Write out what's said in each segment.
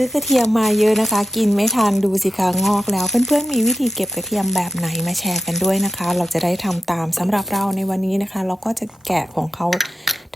ซื้อกระเทียมมาเยอะนะคะ กินไม่ทันดูสิคะงอกแล้วเพื่อนๆมีวิธีเก็บกระเทียมแบบไหนมาแชร์กันด้วยนะคะ เราจะได้ทำตามสำหรับเราในวันนี้นะคะ เราก็จะแกะของเขา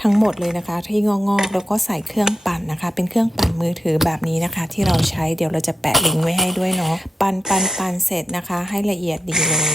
ทั้งหมดเลยนะคะ ที่งอกๆแล้วก็ใส่เครื่องปั่นนะคะ เป็นเครื่องปั่นมือถือแบบนี้นะคะ ที่เราใช้เดี๋ยวเราจะแปะลิงก์ไว้ให้ด้วยเนาะปั่นปั่นปั่นเสร็จนะคะ ให้ละเอียดดีเลย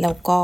แล้วก็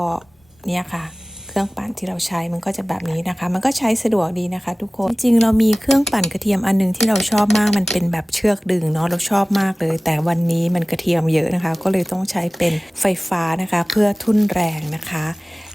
เนี่ยค่ะ เครื่องปั่นที่เราใช้มันก็จะแบบนี้นะคะ มันก็ใช้สะดวกดีนะคะ ทุกคนจริงๆเรามีเครื่องปั่นกระเทียมอันนึงที่เราชอบมากมันเป็นแบบเชือกดึงเนาะเราชอบมากเลย แต่วันนี้มันกระเทียมเยอะนะคะ ก็เลยต้องใช้เป็นไฟฟ้านะคะ เพื่อทุ่นแรงนะคะ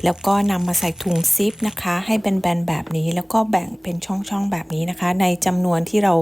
แล้วก็นำมาใส่ถุงซิปนะคะ ให้แบนๆแบบนี้แล้วก็แบ่งเป็นช่องๆแบบนี้นะคะ ในจำนวนที่เรา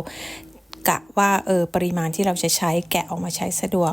กะว่าเออปริมาณที่เราจะใช้แกะออกมาใช้สะดวก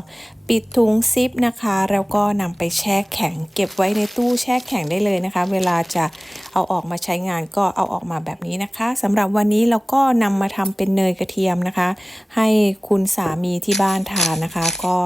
ปิดถุงซิปนะคะ แล้วก็นำไปแช่แข็ง เก็บไว้ในตู้แช่แข็งได้เลยนะคะ เวลาจะเอาออกมาใช้งานก็เอาออกมาแบบนี้นะคะสำหรับวันนี้เราก็นำมาทำเป็นเนยกระเทียมนะคะ ให้คุณสามีที่บ้านทานนะคะ ก็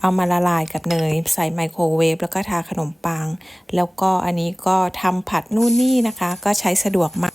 เอามาละลายกับเนย ใส่ไมโครเวฟแล้วก็ทาขนมปัง แล้วก็อันนี้ก็ทำผัดนู่นนี่นะคะ ก็ใช้สะดวกมาก